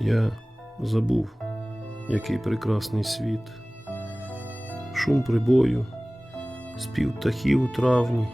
Я забув, який прекрасний світ, шум прибою, спів птахів у травні,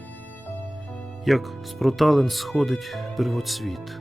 як з проталин сходить первоцвіт.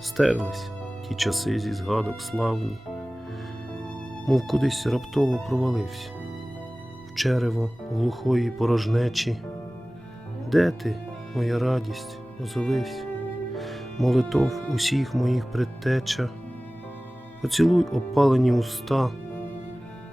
Стерлись ті часи зі згадок славні, мов кудись раптово провалився в черево глухої порожнечі. Де ти, моя радість, озовись, молитов усіх моїх предтеча, поцілуй опалені уста,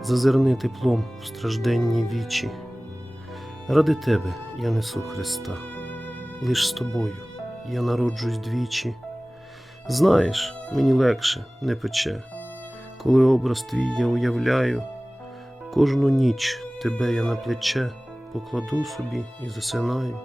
зазирни теплом в стражденні вічі. Ради тебе я несу Христа, лиш з тобою я народжусь двічі. Знаєш, мені легше не пече, коли образ твій я уявляю, кожну ніч тебе я на плече покладу собі і засинаю.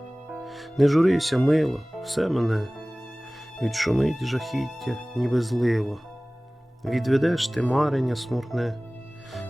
Не журися, мила, все мене, відшумить жахіття, ніби злива. Відведеш ти марення смурне,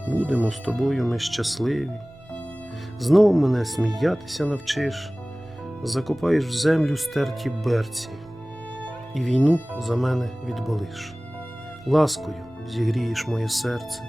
будемо з тобою ми щасливі. Знов мене сміятися навчиш, закопаєш в землю стерті берці, і війну за мене відболиш. Ласкою зігрієш моє серце.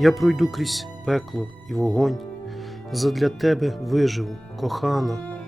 Я пройду крізь пекло і вогонь, задля тебе виживу, кохана,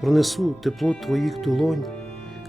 пронесу тепло твоїх долонь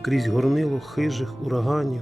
крізь горнило хижих ураганів.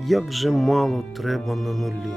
Як же мало треба на нулі,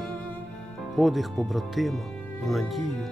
подих побратима і надію.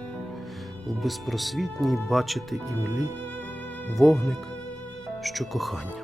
В безпросвітній бачити імлі. Вогник, що кохання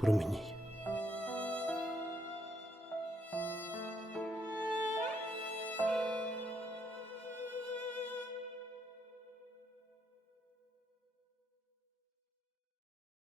променіє.